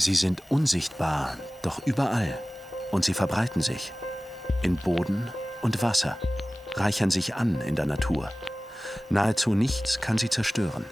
Sie sind unsichtbar, doch überall. Und sie verbreiten sich. In Boden und Wasser, reichern sich an in der Natur. Nahezu nichts kann sie zerstören.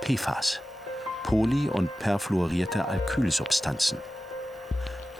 PFAS, poly- und perfluorierte Alkylsubstanzen.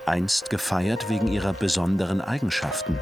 Einst gefeiert wegen ihrer besonderen Eigenschaften.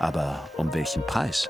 Aber um welchen Preis?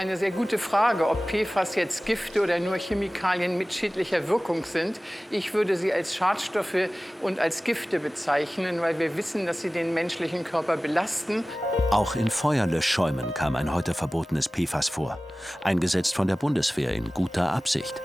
Eine sehr gute Frage, ob PFAS jetzt Gifte oder nur Chemikalien mit schädlicher Wirkung sind. Ich würde sie als Schadstoffe und als Gifte bezeichnen, weil wir wissen, dass sie den menschlichen Körper belasten. Auch in Feuerlöschschäumen kam ein heute verbotenes PFAS vor, eingesetzt von der Bundeswehr in guter Absicht.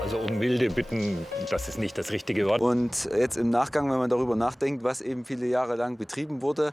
Also um wilde bitten, das ist nicht das richtige Wort. Und jetzt im Nachgang, wenn man darüber nachdenkt, was eben viele Jahre lang betrieben wurde,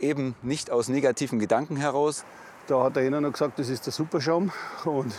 eben nicht aus negativen Gedanken heraus. Da hat einer noch gesagt, das ist der Superschaum. Und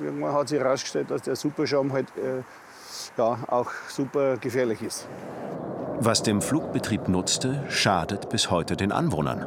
irgendwann hat sich herausgestellt, dass der Superschaum halt äh, ja, auch super gefährlich ist. Was dem Flugbetrieb nutzte, schadet bis heute den Anwohnern.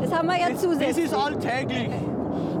Das haben wir ja zusätzlich. Das ist alltäglich.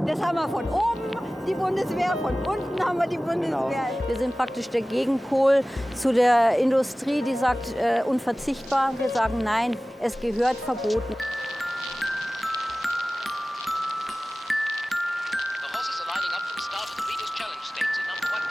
Das haben wir von oben, die Bundeswehr, von unten haben wir die Bundeswehr. Wir sind praktisch der Gegenpol zu der Industrie, die sagt äh, unverzichtbar. Wir sagen nein, es gehört verboten.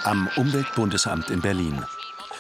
Am Umweltbundesamt in Berlin.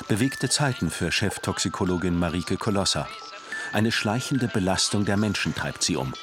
Bewegte Zeiten für Cheftoxikologin Marike Kolosser. Eine schleichende Belastung der Menschen treibt sie um.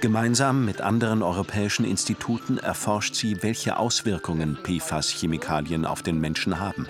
Gemeinsam mit anderen europäischen Instituten erforscht sie, welche Auswirkungen PFAS-Chemikalien auf den Menschen haben.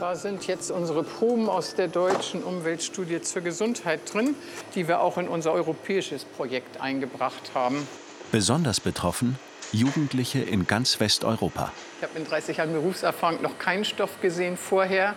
Da sind jetzt unsere Proben aus der deutschen Umweltstudie zur Gesundheit drin, die wir auch in unser europäisches Projekt eingebracht haben. Besonders betroffen Jugendliche in ganz Westeuropa. Ich habe in 30 Jahren Berufserfahrung noch keinen Stoff gesehen vorher,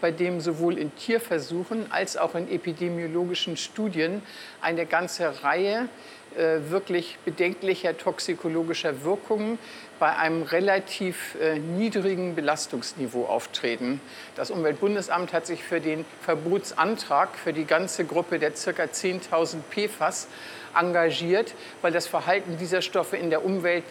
bei dem sowohl in Tierversuchen als auch in epidemiologischen Studien eine ganze Reihe äh, wirklich bedenklicher toxikologischer Wirkungen bei einem relativ äh, niedrigen Belastungsniveau auftreten. Das Umweltbundesamt hat sich für den Verbotsantrag für die ganze Gruppe der ca. 10.000 PFAS engagiert, weil das Verhalten dieser Stoffe in der Umwelt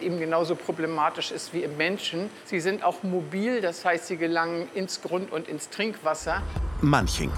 eben genauso problematisch ist wie im Menschen. Sie sind auch mobil, das heißt, sie gelangen ins Grund- und ins Trinkwasser. Manching,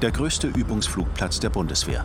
der größte Übungsflugplatz der Bundeswehr.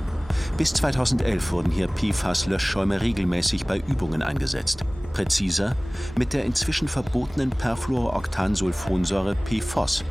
Bis 2011 wurden hier PFAS-Löschschäume regelmäßig bei Übungen eingesetzt. Präziser mit der inzwischen verbotenen Perfluoroktansulfonsäure PFOS.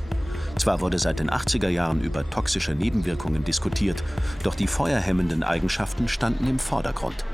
Zwar wurde seit den 80er Jahren über toxische Nebenwirkungen diskutiert, doch die feuerhemmenden Eigenschaften standen im Vordergrund.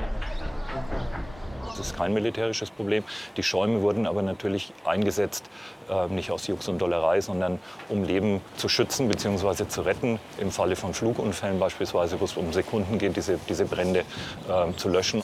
Das ist kein militärisches Problem. Die Schäume wurden aber natürlich eingesetzt, äh, nicht aus Jux und Dollerei, sondern um Leben zu schützen bzw. zu retten. Im Falle von Flugunfällen beispielsweise, wo es um Sekunden geht, diese, diese Brände äh, zu löschen.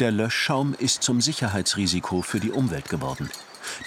Der Löschschaum ist zum Sicherheitsrisiko für die Umwelt geworden.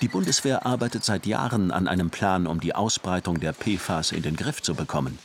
Die Bundeswehr arbeitet seit Jahren an einem Plan, um die Ausbreitung der PFAS in den Griff zu bekommen.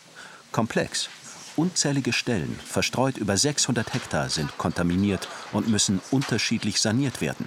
Komplex. Unzählige Stellen, verstreut über 600 Hektar, sind kontaminiert und müssen unterschiedlich saniert werden.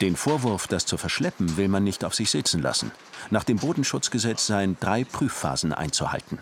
Den Vorwurf, das zu verschleppen, will man nicht auf sich sitzen lassen. Nach dem Bodenschutzgesetz seien drei Prüfphasen einzuhalten.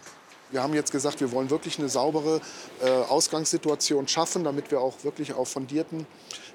Wir haben jetzt gesagt, wir wollen wirklich eine saubere äh, Ausgangssituation schaffen, damit wir auch wirklich auf fundierten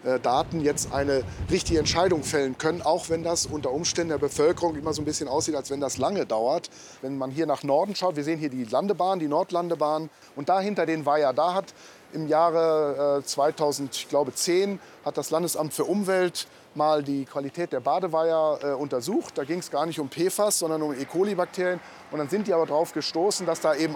äh, Daten jetzt eine richtige Entscheidung fällen können, auch wenn das unter Umständen der Bevölkerung immer so ein bisschen aussieht, als wenn das lange dauert. Wenn man hier nach Norden schaut, wir sehen hier die Landebahn, die Nordlandebahn und da hinter den Weiher, da hat im Jahre äh, 2010 hat das Landesamt für Umwelt mal die Qualität der Badeweiher äh, untersucht. Da ging es gar nicht um PFAS, sondern um E. coli-Bakterien. Und dann sind die aber darauf gestoßen, dass da eben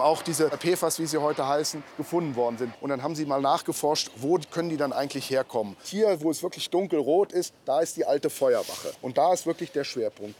auch diese PFAS, wie sie heute heißen, gefunden worden sind. Und dann haben sie mal nachgeforscht, wo können die dann eigentlich herkommen. Hier, wo es wirklich dunkelrot ist, da ist die alte Feuerwache. Und da ist wirklich der Schwerpunkt.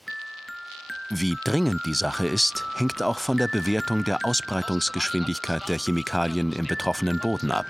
Wie dringend die Sache ist, hängt auch von der Bewertung der Ausbreitungsgeschwindigkeit der Chemikalien im betroffenen Boden ab.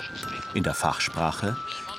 In der Fachsprache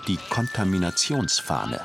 die Kontaminationsfahne.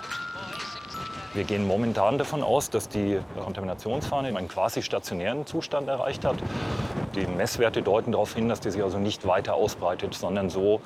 Wir gehen momentan davon aus, dass die Kontaminationsfahne einen quasi stationären Zustand erreicht hat. Die Messwerte deuten darauf hin, dass die sich also nicht weiter ausbreitet, sondern so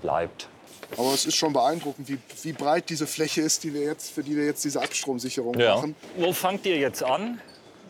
bleibt. Aber es ist schon beeindruckend, wie, wie breit diese Fläche ist, die wir jetzt, für die wir jetzt diese Abstromsicherung Ja. machen. Wo fangt ihr jetzt an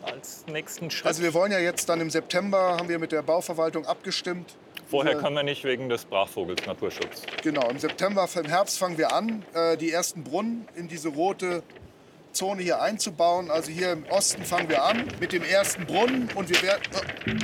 als nächsten Schritt? Also wir wollen ja jetzt dann im September, haben wir mit der Bauverwaltung abgestimmt. Vorher können wir nicht wegen des Brachvogels Naturschutz. Genau, im September, im Herbst fangen wir an, äh, die ersten Brunnen in diese rote Zone hier einzubauen. Also hier im Osten fangen wir an mit dem ersten Brunnen und wir werden.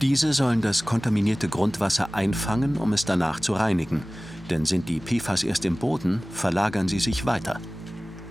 Diese sollen das kontaminierte Grundwasser einfangen, um es danach zu reinigen. Denn sind die PFAS erst im Boden, verlagern sie sich weiter.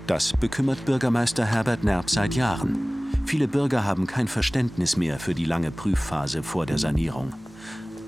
Das bekümmert Bürgermeister Herbert Nerb seit Jahren. Viele Bürger haben kein Verständnis mehr für die lange Prüfphase vor der Sanierung.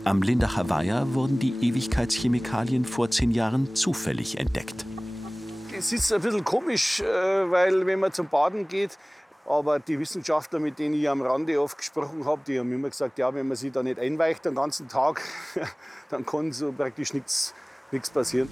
Am Lindacher Weiher wurden die Ewigkeitschemikalien vor zehn Jahren zufällig entdeckt. Es ist ein bisschen komisch, äh, weil wenn man zum Baden geht, aber die Wissenschaftler, mit denen ich am Rande oft gesprochen habe, die haben immer gesagt, ja, wenn man sich da nicht einweicht den ganzen Tag, dann kann so praktisch nichts passieren.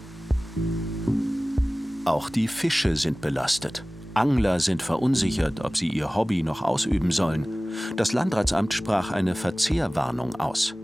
Auch die Fische sind belastet. Angler sind verunsichert, ob sie ihr Hobby noch ausüben sollen. Das Landratsamt sprach eine Verzehrwarnung aus.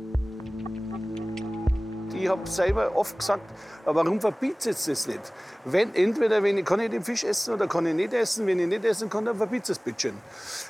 Ich habe selber oft gesagt, warum verbietet es das nicht? Wenn, entweder wenn ich, kann ich den Fisch essen oder kann ich nicht essen. Wenn ich nicht essen kann, dann verbietet es bitte schön.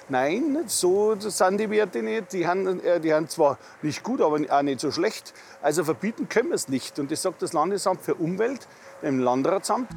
Nein, so sind die Werte nicht. Die haben, äh, die haben zwar nicht gut, aber auch nicht so schlecht. Also verbieten können wir es nicht. Und das sagt das Landesamt für Umwelt im Landratsamt.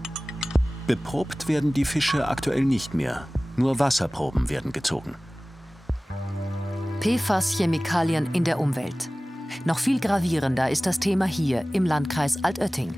Beprobt werden die Fische aktuell nicht mehr. Nur Wasserproben werden gezogen. PFAS-Chemikalien in der Umwelt. Noch viel gravierender ist das Thema hier im Landkreis Altötting.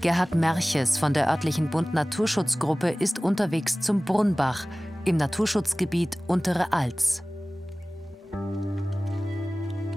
Gerhard Merches von der örtlichen Bund Naturschutzgruppe ist unterwegs zum Brunnbach im Naturschutzgebiet Untere Alz.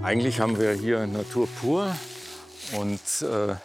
Eigentlich haben wir hier Natur pur und äh,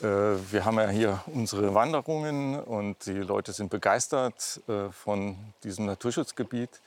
wir haben ja hier unsere Wanderungen und die Leute sind begeistert äh, von diesem Naturschutzgebiet.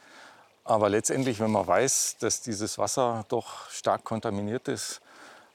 Aber letztendlich, wenn man weiß, dass dieses Wasser doch stark kontaminiert ist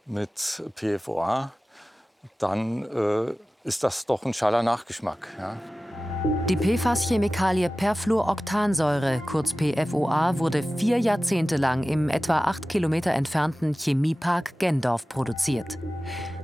mit PFOA, dann äh, ist das doch ein schaler Nachgeschmack. Ja. Die PFAS-Chemikalie Perfluoroktansäure, kurz PFOA, wurde vier Jahrzehnte lang im etwa acht Kilometer entfernten Chemiepark Gendorf produziert.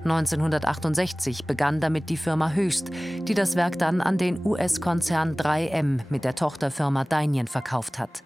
1968 begann damit die Firma Höchst, die das Werk dann an den US-Konzern 3M mit der Tochterfirma Dainian verkauft hat.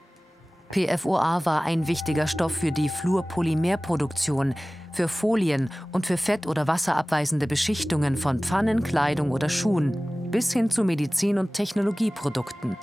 PFOA war ein wichtiger Stoff für die Fluorpolymerproduktion, für Folien und für fett- oder wasserabweisende Beschichtungen von Pfannen, Kleidung oder Schuhen, bis hin zu Medizin- und Technologieprodukten.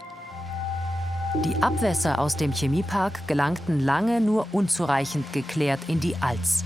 Die Abwässer aus dem Chemiepark gelangten lange nur unzureichend geklärt in die Alz.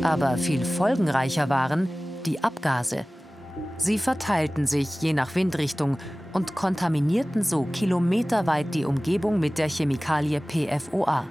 Aber viel folgenreicher waren die Abgase. Sie verteilten sich je nach Windrichtung und kontaminierten so kilometerweit die Umgebung mit der Chemikalie PFOA.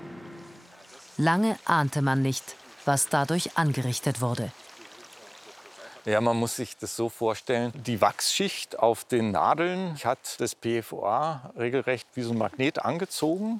Lange ahnte man nicht, was dadurch angerichtet wurde. Ja, man muss sich das so vorstellen. Die Wachsschicht auf den Nadeln hat das PFOA regelrecht wie so ein Magnet angezogen.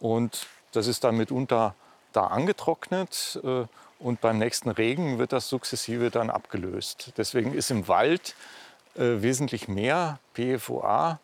Und das ist dann mitunter da angetrocknet. Äh, und beim nächsten Regen wird das sukzessive dann abgelöst. Deswegen ist im Wald äh, wesentlich mehr PFOA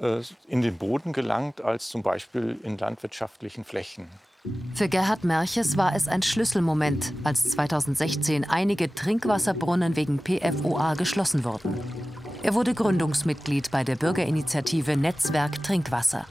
äh, in den Boden gelangt als zum Beispiel in landwirtschaftlichen Flächen. Für Gerhard Merches war es ein Schlüsselmoment, als 2016 einige Trinkwasserbrunnen wegen PFOA geschlossen wurden. Er wurde Gründungsmitglied bei der Bürgerinitiative Netzwerk Trinkwasser.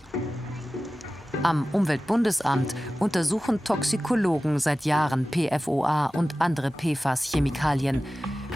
Am Umweltbundesamt untersuchen Toxikologen seit Jahren PFOA und andere PFAS-Chemikalien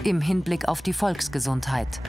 im Hinblick auf die Volksgesundheit.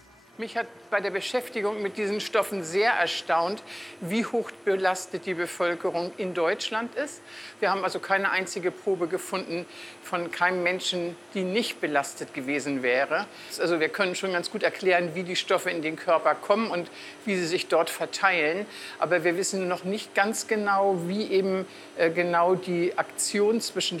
Mich hat bei der Beschäftigung mit diesen Stoffen sehr erstaunt, wie hoch belastet die Bevölkerung in Deutschland ist. Wir haben also keine einzige Probe gefunden von keinem Menschen, die nicht belastet gewesen wäre. Also wir können schon ganz gut erklären, wie die Stoffe in den Körper kommen und wie sie sich dort verteilen. Aber wir wissen noch nicht ganz genau, wie eben äh, genau die Aktion zwischen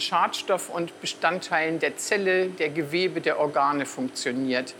Schadstoff und Bestandteilen der Zelle, der Gewebe, der Organe funktioniert.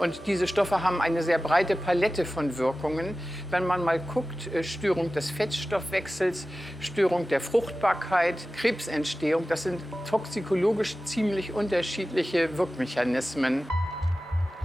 Und diese Stoffe haben eine sehr breite Palette von Wirkungen. Wenn man mal guckt, äh, Störung des Fettstoffwechsels, Störung der Fruchtbarkeit, Krebsentstehung, das sind toxikologisch ziemlich unterschiedliche Wirkmechanismen.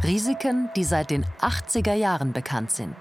Risiken, die seit den 80er Jahren bekannt sind.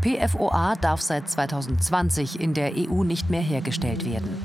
PFOA darf seit 2020 in der EU nicht mehr hergestellt werden.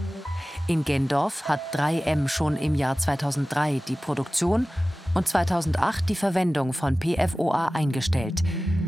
In Gendorf hat 3M schon im Jahr 2003 die Produktion und 2008 die Verwendung von PFOA eingestellt.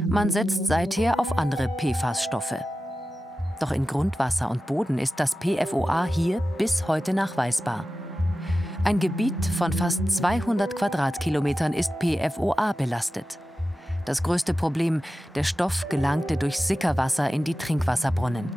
Man setzt seither auf andere PFAS-Stoffe. Doch in Grundwasser und Boden ist das PFOA hier bis heute nachweisbar. Ein Gebiet von fast 200 Quadratkilometern ist PFOA belastet. Das größte Problem, der Stoff gelangte durch Sickerwasser in die Trinkwasserbrunnen.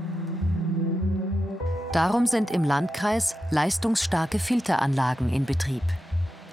Darum sind im Landkreis leistungsstarke Filteranlagen in Betrieb.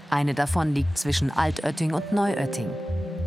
Eine davon liegt zwischen Altötting und Neuötting.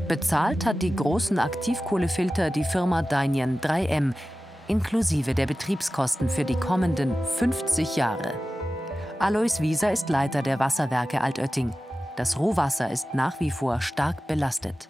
Bezahlt hat die großen Aktivkohlefilter die Firma Dainian 3M, inklusive der Betriebskosten für die kommenden 50 Jahre. Alois Wieser ist Leiter der Wasserwerke Altötting. Das Rohwasser ist nach wie vor stark belastet.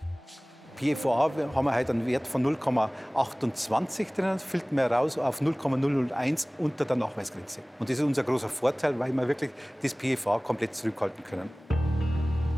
PFOA haben wir heute einen Wert von 0,28 drin, filtern wir raus auf 0,001 unter der Nachweisgrenze. Und das ist unser großer Vorteil, weil wir wirklich das PFOA komplett zurückhalten können.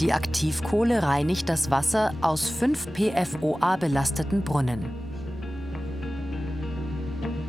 Die Aktivkohle reinigt das Wasser aus fünf PFOA-belasteten Brunnen.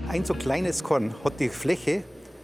Ein so kleines Korn hat die Fläche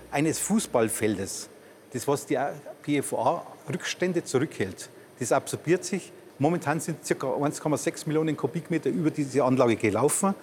eines Fußballfeldes, das was die PFOA-Rückstände zurückhält. Das absorbiert sich Momentan sind ca. 1,6 Millionen Kubikmeter über diese Anlage gelaufen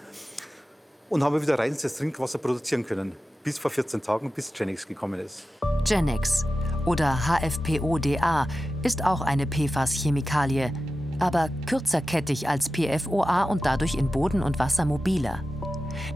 und haben wieder reines Trinkwasser produzieren können. Bis vor 14 Tagen, bis Genex gekommen ist. Genex oder HFPODA ist auch eine PFAS-Chemikalie, aber kürzerkettig als PFOA und dadurch in Boden und Wasser mobiler.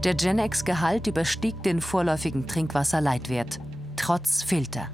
Der Genex-Gehalt überstieg den vorläufigen Trinkwasserleitwert, trotz Filter.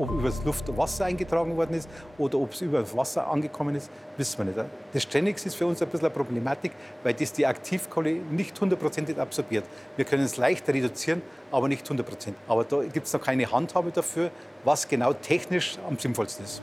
Ob über das Luft Wasser eingetragen worden ist oder ob es über das Wasser angekommen ist, wissen wir nicht. Das Genix ist für uns ein bisschen eine Problematik, weil das die Aktivkohle nicht hundertprozentig absorbiert. Wir können es leicht reduzieren, aber nicht 100 Aber da gibt es noch keine Handhabe dafür, was genau technisch am sinnvollsten ist.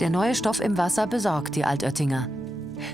Der neue Stoff im Wasser besorgt die Altöttinger.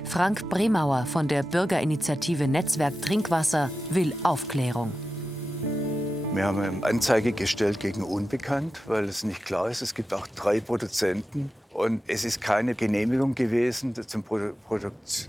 Frank Bremauer von der Bürgerinitiative Netzwerk Trinkwasser will Aufklärung. Wir haben eine Anzeige gestellt gegen Unbekannt, weil es nicht klar ist. Es gibt auch drei Produzenten. Und es ist keine Genehmigung gewesen zum, Produ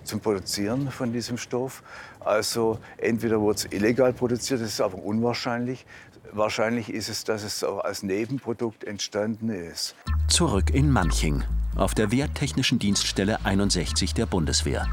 zum Produzieren von diesem Stoff. Also entweder wurde es illegal produziert, das ist aber unwahrscheinlich. Wahrscheinlich ist es, dass es auch als Nebenprodukt entstanden ist. Zurück in Manching, auf der Wehrtechnischen Dienststelle 61 der Bundeswehr.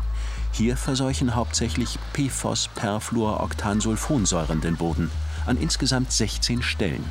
Hier verseuchen hauptsächlich PFOS, Perfluoroktansulfonsäuren den Boden an insgesamt 16 Stellen.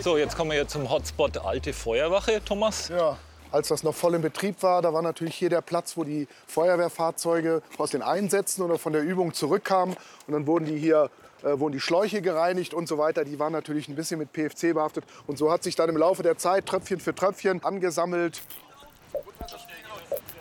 So, jetzt kommen wir hier zum Hotspot Alte Feuerwache, Thomas. Ja, als das noch voll in Betrieb war, da war natürlich hier der Platz, wo die Feuerwehrfahrzeuge aus den Einsätzen oder von der Übung zurückkamen. Und dann wurden die hier äh, wurden die Schläuche gereinigt und so weiter. Die waren natürlich ein bisschen mit PFC behaftet. Und so hat sich dann im Laufe der Zeit Tröpfchen für Tröpfchen angesammelt.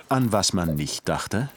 An was man nicht dachte?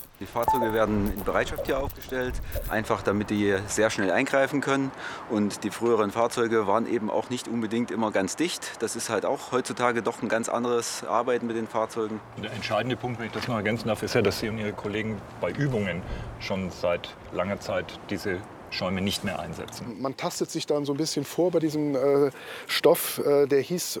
Die Fahrzeuge werden in Bereitschaft hier aufgestellt, einfach damit die sehr schnell eingreifen können. Und die früheren Fahrzeuge waren eben auch nicht unbedingt immer ganz dicht. Das ist halt auch heutzutage doch ein ganz anderes Arbeiten mit den Fahrzeugen. Der entscheidende Punkt, wenn ich das noch ergänzen darf, ist ja, dass Sie und Ihre Kollegen bei Übungen schon seit langer Zeit diese Schäume nicht mehr einsetzen. Man tastet sich dann so ein bisschen vor bei diesem äh, Stoff, äh, der hieß,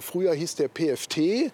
früher hieß der PFT.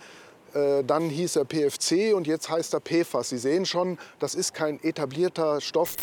Äh, dann hieß er PFC und jetzt heißt er PFAS. Sie sehen schon, das ist kein etablierter Stoff.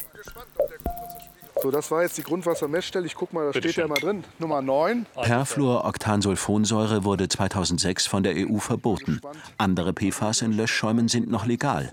So, das war jetzt die Grundwassermessstelle. Ich guck mal, da Bitte steht schön. ja mal drin. Nummer 9. Perfluoroktansulfonsäure wurde 2006 von der EU verboten. Andere PFAS in Löschschäumen sind noch legal.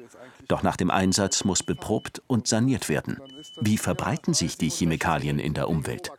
Doch nach dem Einsatz muss beprobt und saniert werden. Wie verbreiten sich die Chemikalien in der Umwelt?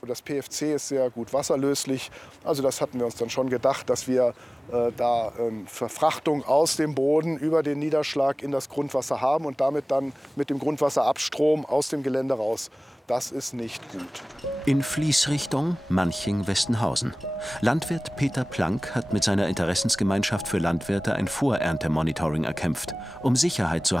Das PFC ist sehr gut wasserlöslich. Also das hatten wir uns dann schon gedacht, dass wir äh, da ähm, Verfrachtung aus dem Boden über den Niederschlag in das Grundwasser haben und damit dann mit dem Grundwasserabstrom aus dem Gelände raus. Das ist nicht gut. In Fließrichtung Manching-Westenhausen. Landwirt Peter Planck hat mit seiner Interessensgemeinschaft für Landwirte ein Vorerntemonitoring erkämpft, um Sicherheit zu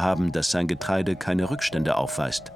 haben, dass sein Getreide keine Rückstände aufweist.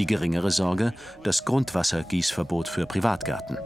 Die geringere Sorge, das Grundwassergießverbot für Privatgärten.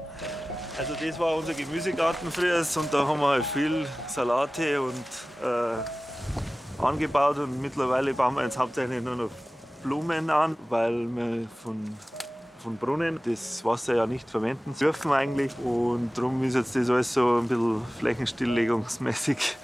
Also das war unser Gemüsegarten früher und da haben wir halt viel Salate und äh, angebaut und mittlerweile bauen wir jetzt hauptsächlich nur noch Blumen an, weil wir von, von Brunnen das Wasser ja nicht verwenden dürfen eigentlich und darum ist jetzt das alles so ein bisschen flächenstilllegungsmäßig.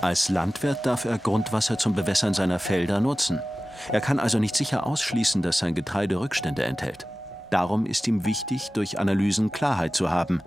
Als Landwirt darf er Grundwasser zum Bewässern seiner Felder nutzen. Er kann also nicht sicher ausschließen, dass sein Getreide Rückstände enthält. Darum ist ihm wichtig, durch Analysen Klarheit zu haben.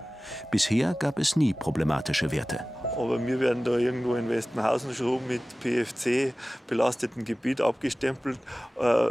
Bisher gab es nie problematische Werte. Aber wir werden da irgendwo in Westenhausen schon mit PFC belasteten Gebiet abgestempelt. Äh,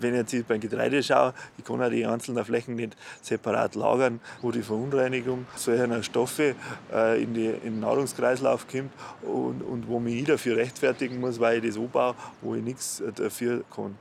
wenn ich jetzt beim Getreide schaue, ich kann auch die einzelnen Flächen nicht separat lagern, wo die Verunreinigung solcher Stoffe äh, in, die, in, den Nahrungskreislauf kommt und, und wo mich ich dafür rechtfertigen muss, weil ich das anbaue, wo ich nichts dafür kann.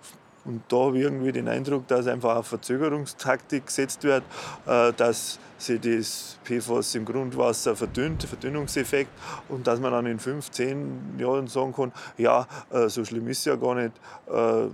Und da habe ich irgendwie den Eindruck, dass einfach eine Verzögerungstaktik gesetzt wird, äh, dass sich das PFAS im Grundwasser verdünnt, Verdünnungseffekt, und dass man dann in fünf, zehn Jahren sagen kann, ja, äh, so schlimm ist es ja gar nicht. Äh,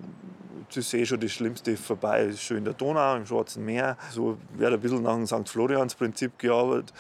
das ist eh schon das Schlimmste vorbei. Das ist schon in der Donau, im Schwarzen Meer. So wird ein bisschen nach dem St. Florians-Prinzip gearbeitet.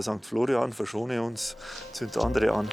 St. Florian, verschone uns, zündet andere an.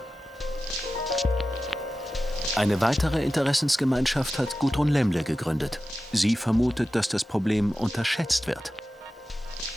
Eine weitere Interessensgemeinschaft hat Gudrun Lemle gegründet. Sie vermutet, dass das Problem unterschätzt wird.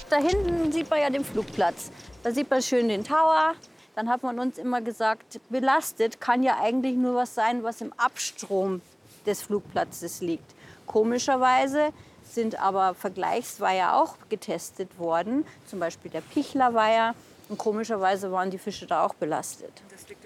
Da hinten sieht man ja den Flugplatz. Da sieht man schön den Tower. Dann hat man uns immer gesagt, belastet kann ja eigentlich nur was sein, was im Abstrom des Flugplatzes liegt. Komischerweise sind aber Vergleichsweiher auch getestet worden, zum Beispiel der Pichlerweiher. Und komischerweise waren die Fische da auch belastet. Das liegt.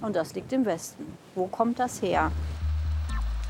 Und das liegt im Westen. Wo kommt das her?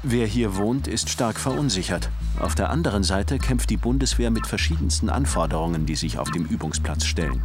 Wer hier wohnt, ist stark verunsichert. Auf der anderen Seite kämpft die Bundeswehr mit verschiedensten Anforderungen, die sich auf dem Übungsplatz stellen.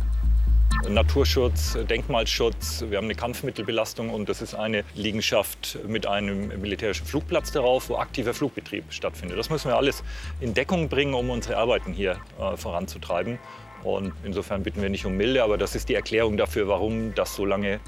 Naturschutz, Denkmalschutz, wir haben eine Kampfmittelbelastung und das ist eine Liegenschaft mit einem militärischen Flugplatz darauf, wo aktiver Flugbetrieb stattfindet. Das müssen wir alles in Deckung bringen, um unsere Arbeiten hier äh, voranzutreiben. Und insofern bitten wir nicht um Milde, aber das ist die Erklärung dafür, warum das so lange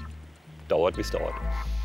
dauert, wie es dauert.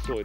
So,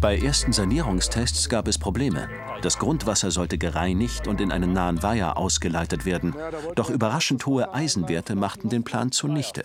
Bei ersten Sanierungstests gab es Probleme. Das Grundwasser sollte gereinigt und in einen nahen Weiher ausgeleitet werden. Doch überraschend hohe Eisenwerte machten den Plan zunichte.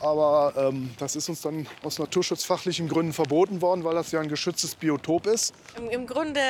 Aber ähm, das ist uns dann aus naturschutzfachlichen Gründen verboten worden, weil das ja ein geschütztes Biotop ist. Im, im Grunde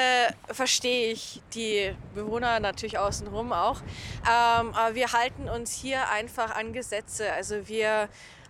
verstehe ich die Bewohner natürlich außenrum auch. Ähm, aber wir halten uns hier einfach an Gesetze. Also wir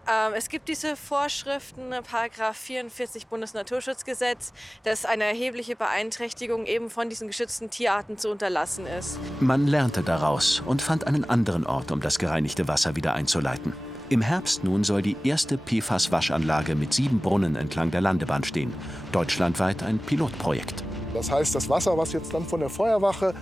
ähm, es gibt diese Vorschriften, Paragraph 44 Bundesnaturschutzgesetz, dass eine erhebliche Beeinträchtigung eben von diesen geschützten Tierarten zu unterlassen ist. Man lernte daraus und fand einen anderen Ort, um das gereinigte Wasser wieder einzuleiten. Im Herbst nun soll die erste PFAS-Waschanlage mit sieben Brunnen entlang der Landebahn stehen. Deutschlandweit ein Pilotprojekt. Das heißt, das Wasser, was jetzt dann von der Feuerwache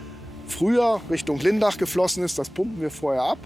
früher Richtung Lindach geflossen ist, das pumpen wir vorher ab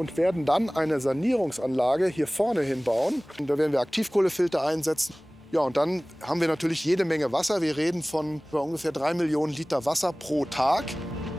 und werden dann eine Sanierungsanlage hier vorne hinbauen. Und da werden wir Aktivkohlefilter einsetzen. Ja, und dann haben wir natürlich jede Menge Wasser. Wir reden von ungefähr drei Millionen Liter Wasser pro Tag.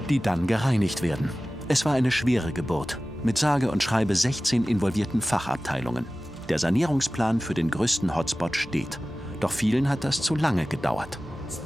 Die dann gereinigt werden. Es war eine schwere Geburt mit sage und schreibe 16 involvierten Fachabteilungen. Der Sanierungsplan für den größten Hotspot steht. Doch vielen hat das zu lange gedauert.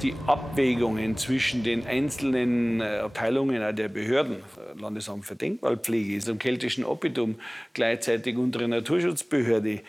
Die Abwägungen zwischen den einzelnen äh, Abteilungen der Behörden, Landesamt für Denkmalpflege, zum keltischen Oppidum, gleichzeitig unsere Naturschutzbehörde,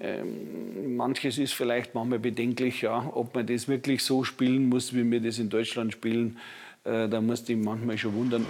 ähm, manches ist vielleicht manchmal bedenklich, ja, ob man das wirklich so spielen muss, wie wir das in Deutschland spielen. Äh, da muss ich manchmal schon wundern.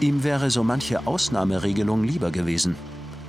Ihm wäre so manche Ausnahmeregelung lieber gewesen.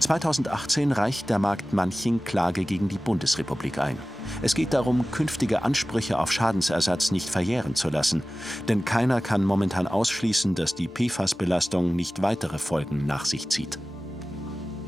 2018 reicht der Markt Manching Klage gegen die Bundesrepublik ein. Es geht darum, künftige Ansprüche auf Schadensersatz nicht verjähren zu lassen. Denn keiner kann momentan ausschließen, dass die PFAS-Belastung nicht weitere Folgen nach sich zieht.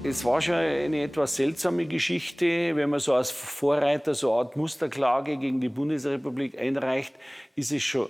Es war schon eine etwas seltsame Geschichte. Wenn man so als Vorreiter so eine Art Musterklage gegen die Bundesrepublik einreicht, ist es schon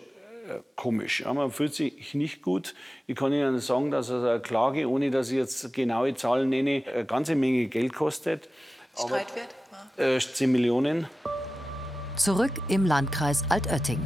komisch. Ja, man fühlt sich nicht gut. Ich kann Ihnen sagen, dass eine Klage, ohne dass ich jetzt genaue Zahlen nenne, eine ganze Menge Geld kostet. Streitwert? Äh, 10 Millionen. Zurück im Landkreis Altötting.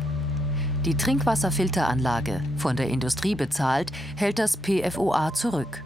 Die Trinkwasserfilteranlage, von der Industrie bezahlt, hält das PFOA zurück.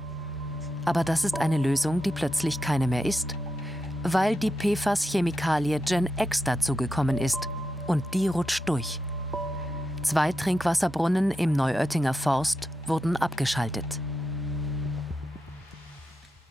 Aber das ist eine Lösung, die plötzlich keine mehr ist. Weil die PFAS-Chemikalie Gen X dazugekommen ist. Und die rutscht durch. Zwei Trinkwasserbrunnen im Neuöttinger Forst wurden abgeschaltet.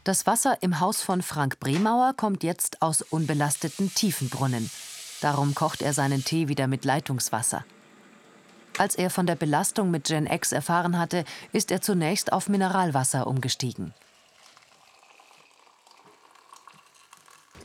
Das Wasser im Haus von Frank Bremauer kommt jetzt aus unbelasteten Tiefenbrunnen. Darum kocht er seinen Tee wieder mit Leitungswasser. Als er von der Belastung mit Gen X erfahren hatte, ist er zunächst auf Mineralwasser umgestiegen.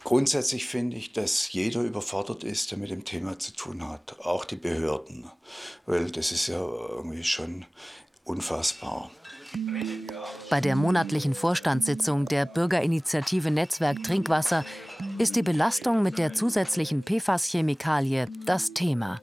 Grundsätzlich finde ich, dass jeder überfordert ist, der mit dem Thema zu tun hat, auch die Behörden, weil das ist ja irgendwie schon unfassbar. Bei der monatlichen Vorstandssitzung der Bürgerinitiative Netzwerk Trinkwasser ist die Belastung mit der zusätzlichen PFAS-Chemikalie das Thema.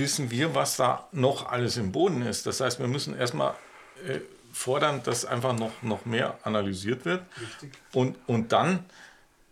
wissen wir, was da noch alles im Boden ist. Das heißt, wir müssen erstmal äh, fordern, dass einfach noch, noch mehr analysiert wird. Und, und dann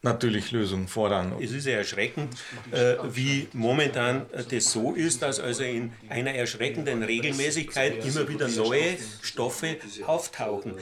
natürlich Lösungen fordern. Es ist ja erschreckend, äh, wie momentan das so ist, dass also in einer erschreckenden Regelmäßigkeit immer wieder neue Stoffe auftauchen,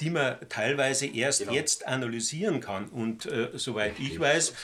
die man teilweise erst jetzt analysieren kann. Und äh, soweit ich weiß,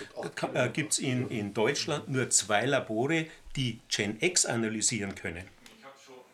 äh, gibt es in, in Deutschland nur zwei Labore, die Gen-X analysieren können.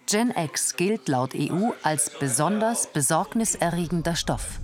Gen-X gilt laut EU als besonders besorgniserregender Stoff.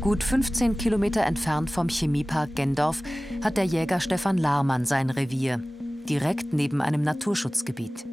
Gut 15 Kilometer entfernt vom Chemiepark Gendorf hat der Jäger Stefan Lahrmann sein Revier, direkt neben einem Naturschutzgebiet.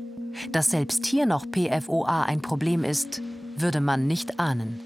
Dass selbst hier noch PFOA ein Problem ist, würde man nicht ahnen.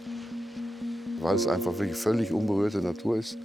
Weil es einfach wirklich völlig unberührte Natur ist.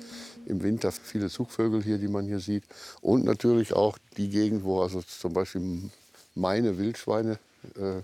Im Winter viele Zugvögel hier, die man hier sieht. Und natürlich auch die Gegend, wo also zum Beispiel meine Wildschweine äh,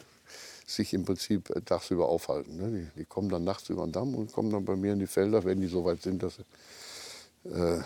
sich im Prinzip äh, tagsüber aufhalten. Ne? Die, die, kommen dann nachts über den Damm und kommen dann bei mir in die Felder, wenn die so weit sind, dass sie äh,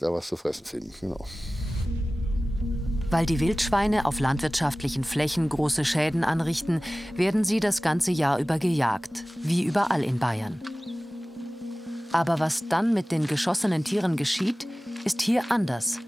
da was zu fressen finden. Genau. Weil die Wildschweine auf landwirtschaftlichen Flächen große Schäden anrichten, werden sie das ganze Jahr über gejagt, wie überall in Bayern. Aber was dann mit den geschossenen Tieren geschieht, ist hier anders.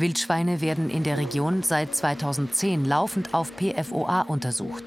Wildschweine werden in der Region seit 2010 laufend auf PFOA untersucht.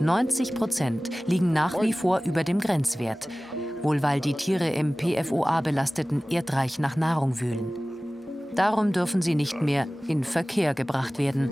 90 Prozent liegen nach wie vor über dem Grenzwert, wohl weil die Tiere im PFOA-belasteten Erdreich nach Nahrung wühlen. Darum dürfen sie nicht mehr in Verkehr gebracht werden.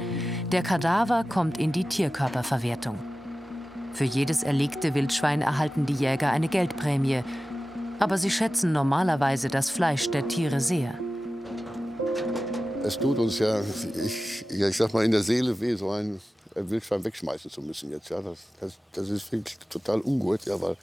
Der Kadaver kommt in die Tierkörperverwertung. Für jedes erlegte Wildschwein erhalten die Jäger eine Geldprämie, aber sie schätzen normalerweise das Fleisch der Tiere sehr. Es tut uns ja, ich, ja, ich sag mal, in der Seele weh, so ein Wildschwein wegschmeißen zu müssen jetzt. Ja, das, das, das ist wirklich total ungut, ja, weil,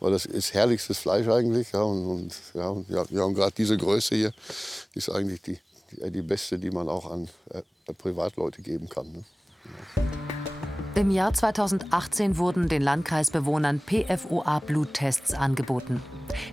weil das ist herrlichstes Fleisch eigentlich. Ja, und, und ja, und, ja, ja, und gerade diese Größe hier ist eigentlich die, die, die, beste, die man auch an äh, Privatleute geben kann. Ne? Im Jahr 2018 wurden den Landkreisbewohnern PFOA-Bluttests angeboten.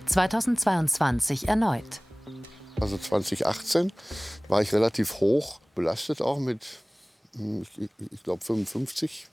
2022 erneut. Also 2018 war ich relativ hoch belastet auch mit hm, ich, ich glaube 55,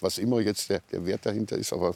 was immer jetzt der, der Wert dahinter ist, aber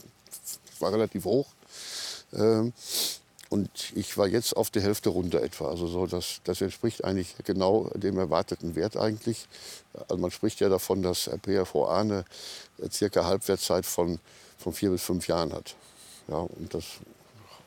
war relativ hoch. Ähm, und ich war jetzt auf die Hälfte runter etwa. Also so, das, das entspricht eigentlich genau dem erwarteten Wert eigentlich. Also man spricht ja davon, dass PFOA eine circa Halbwertszeit von, von vier bis fünf Jahren hat. Ja, und das,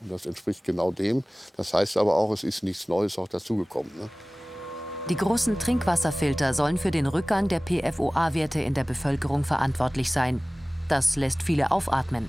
und das entspricht genau dem. Das heißt aber auch, es ist nichts Neues auch dazugekommen. Ne? Die großen Trinkwasserfilter sollen für den Rückgang der PFOA-Werte in der Bevölkerung verantwortlich sein. Das lässt viele aufatmen.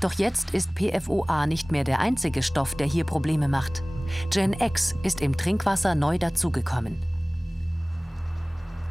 Doch jetzt ist PFOA nicht mehr der einzige Stoff, der hier Probleme macht. Gen X ist im Trinkwasser neu dazugekommen.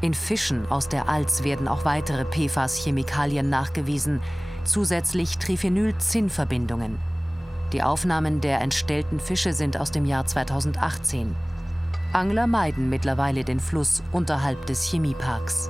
In Fischen aus der Alz werden auch weitere PFAS-Chemikalien nachgewiesen, zusätzlich Triphenyl-Zinn-Verbindungen. Die Aufnahmen der entstellten Fische sind aus dem Jahr 2018. Angler meiden mittlerweile den Fluss unterhalb des Chemieparks.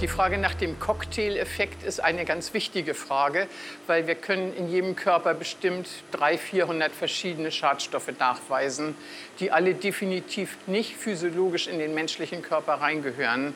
Die Frage nach dem Cocktail-Effekt ist eine ganz wichtige Frage, weil wir können in jedem Körper bestimmt 300, 400 verschiedene Schadstoffe nachweisen, die alle definitiv nicht physiologisch in den menschlichen Körper reingehören.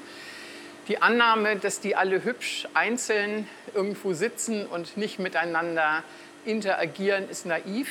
Die Annahme, dass die alle hübsch einzeln irgendwo sitzen und nicht miteinander interagieren, ist naiv.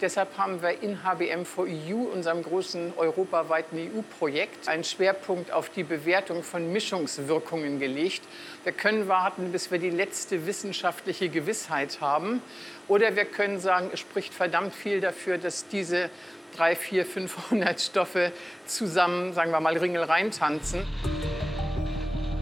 Deshalb haben wir in HBM4EU, unserem großen europaweiten EU-Projekt, einen Schwerpunkt auf die Bewertung von Mischungswirkungen gelegt. Wir können warten, bis wir die letzte wissenschaftliche Gewissheit haben. Oder wir können sagen, es spricht verdammt viel dafür, dass diese 3, 4, 500 Stoffe zusammen, sagen wir mal, Ringel reintanzen.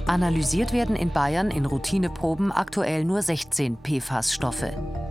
Analysiert werden in Bayern in Routineproben aktuell nur 16 PFAS-Stoffe.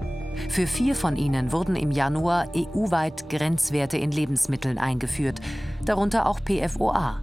Für vier von ihnen wurden im Januar EU-weit Grenzwerte in Lebensmitteln eingeführt, darunter auch PFOA.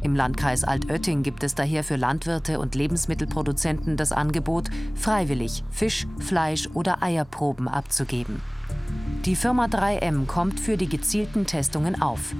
Im Landkreis Altötting gibt es daher für Landwirte und Lebensmittelproduzenten das Angebot, freiwillig Fisch, Fleisch oder Eierproben abzugeben. Die Firma 3M kommt für die gezielten Testungen auf.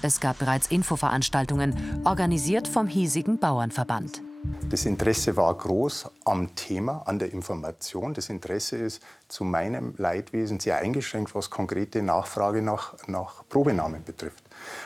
Es gab bereits Infoveranstaltungen, organisiert vom hiesigen Bauernverband. Das Interesse war groß am Thema, an der Information. Das Interesse ist zu meinem Leidwesen sehr eingeschränkt, was konkrete Nachfrage nach, nach Probenahmen betrifft.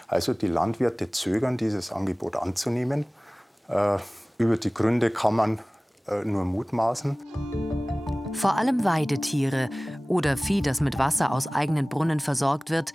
Also die Landwirte zögern, dieses Angebot anzunehmen. Äh, über die Gründe kann man äh, nur mutmaßen. Vor allem Weidetiere oder Vieh, das mit Wasser aus eigenen Brunnen versorgt wird,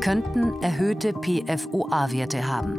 könnten erhöhte PFOA-Werte haben.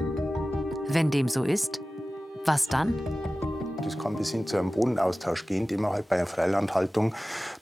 Wenn dem so ist, was dann? Das kann bis hin zu einem Bodenaustausch gehen, den man halt bei einer Freilandhaltung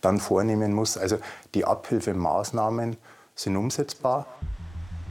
dann vornehmen muss. Also die Abhilfemaßnahmen sind umsetzbar.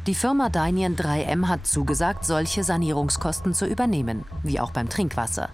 Die Firma Dainian 3M hat zugesagt, solche Sanierungskosten zu übernehmen, wie auch beim Trinkwasser.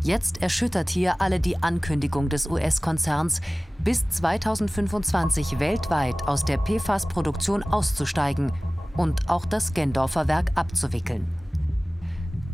Jetzt erschüttert hier alle die Ankündigung des US-Konzerns, bis 2025 weltweit aus der PFAS-Produktion auszusteigen und auch das Gendorfer Werk abzuwickeln.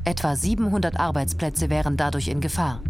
Etwa 700 Arbeitsplätze wären dadurch in Gefahr.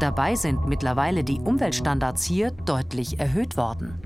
Dabei sind mittlerweile die Umweltstandards hier deutlich erhöht worden.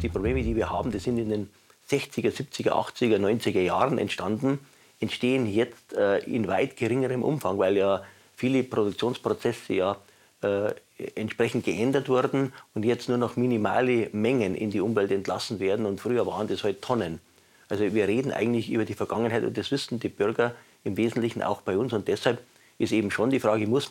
Die Probleme, die wir haben, die sind in den 60er, 70er, 80er, 90er Jahren entstanden, entstehen jetzt äh, in weit geringerem Umfang, weil ja viele Produktionsprozesse ja äh, entsprechend geändert wurden und jetzt nur noch minimale Mengen in die Umwelt entlassen werden. Und früher waren das halt Tonnen. Also wir reden eigentlich über die Vergangenheit und das wissen die Bürger im Wesentlichen auch bei uns. Und deshalb ist eben schon die Frage, muss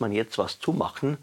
man jetzt was zumachen,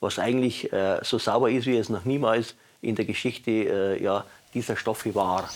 was eigentlich äh, so sauber ist, wie es noch niemals in der Geschichte äh, ja, dieser Stoffe war.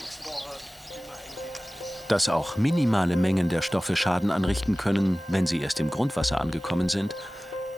Dass auch minimale Mengen der Stoffe Schaden anrichten können, wenn sie erst im Grundwasser angekommen sind,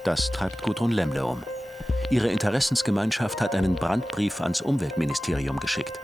das treibt Gudrun Lemmle um. Ihre Interessensgemeinschaft hat einen Brandbrief ans Umweltministerium geschickt.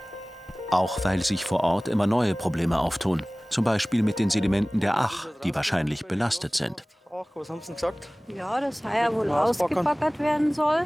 Auch weil sich vor Ort immer neue Probleme auftun. Zum Beispiel mit den Sedimenten der Ach, die wahrscheinlich belastet sind. Ach, was haben Sie gesagt? Ja, das ja wohl ausgebaggert werden soll,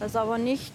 das aber nicht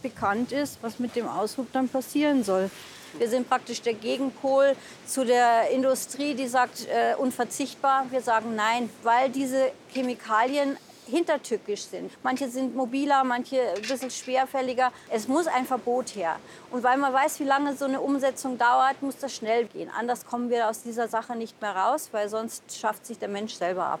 bekannt ist, was mit dem Aushub dann passieren soll. Wir sind praktisch der Gegenpol zu der Industrie, die sagt äh, unverzichtbar. Wir sagen nein, weil diese Chemikalien hintertückisch sind. Manche sind mobiler, manche ein bisschen schwerfälliger. Es muss ein Verbot her. Und weil man weiß, wie lange so eine Umsetzung dauert, muss das schnell gehen. Anders kommen wir aus dieser Sache nicht mehr raus, weil sonst schafft sich der Mensch selber ab.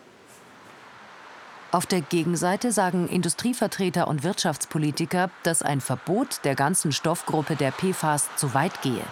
Auf der Gegenseite sagen Industrievertreter und Wirtschaftspolitiker, dass ein Verbot der ganzen Stoffgruppe der PFAS zu weit gehe.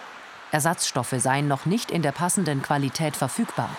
Ersatzstoffe seien noch nicht in der passenden Qualität verfügbar.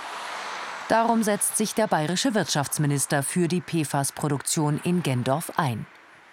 Darum setzt sich der bayerische Wirtschaftsminister für die PFAS-Produktion in Gendorf ein.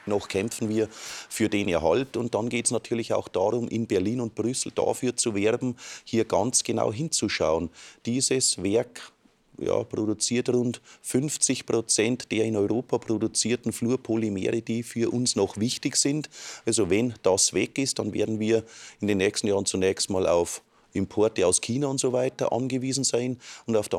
Noch kämpfen wir für den Erhalt. Und dann geht es natürlich auch darum, in Berlin und Brüssel dafür zu werben, hier ganz genau hinzuschauen. Dieses Werk ja, produziert rund 50 Prozent der in Europa produzierten Fluorpolymere, die für uns noch wichtig sind. Also wenn das weg ist, dann werden wir in den nächsten Jahren zunächst mal auf Importe aus China und so weiter angewiesen sein und auf der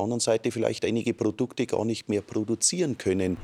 anderen Seite vielleicht einige Produkte gar nicht mehr produzieren können.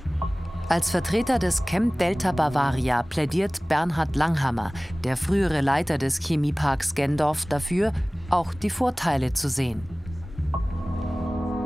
Als Vertreter des Camp Delta Bavaria plädiert Bernhard Langhammer, der frühere Leiter des Chemieparks Gendorf, dafür, auch die Vorteile zu sehen.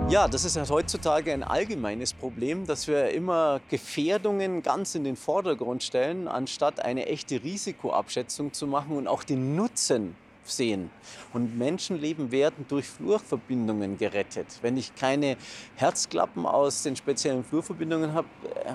Ja, das ist halt heutzutage ein allgemeines Problem, dass wir immer Gefährdungen ganz in den Vordergrund stellen, anstatt eine echte Risikoabschätzung zu machen und auch den Nutzen sehen. Und Menschenleben werden durch Fluorverbindungen gerettet. Wenn ich keine Herzklappen aus den speziellen Fluorverbindungen habe, äh,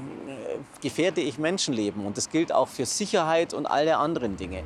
gefährde ich Menschenleben. Und das gilt auch für Sicherheit und alle anderen Dinge.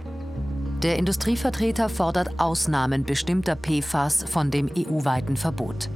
Der Industrievertreter fordert Ausnahmen bestimmter PFAS von dem EU-weiten Verbot.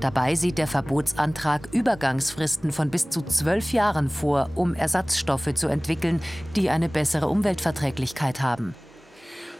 Dabei sieht der Verbotsantrag Übergangsfristen von bis zu zwölf Jahren vor, um Ersatzstoffe zu entwickeln, die eine bessere Umweltverträglichkeit haben.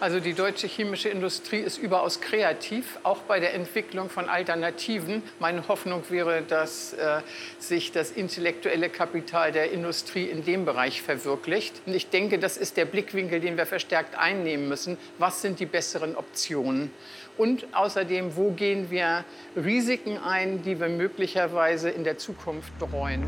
Also die deutsche chemische Industrie ist überaus kreativ, auch bei der Entwicklung von Alternativen. Meine Hoffnung wäre, dass äh, sich das intellektuelle Kapital der Industrie in dem Bereich verwirklicht. Und ich denke, das ist der Blickwinkel, den wir verstärkt einnehmen müssen. Was sind die besseren Optionen? Und außerdem, wo gehen wir Risiken ein, die wir möglicherweise in der Zukunft bereuen?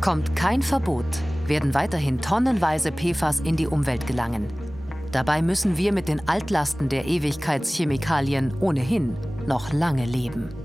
Kommt kein Verbot, werden weiterhin tonnenweise PFAS in die Umwelt gelangen. Dabei müssen wir mit den Altlasten der Ewigkeitschemikalien ohnehin noch lange leben.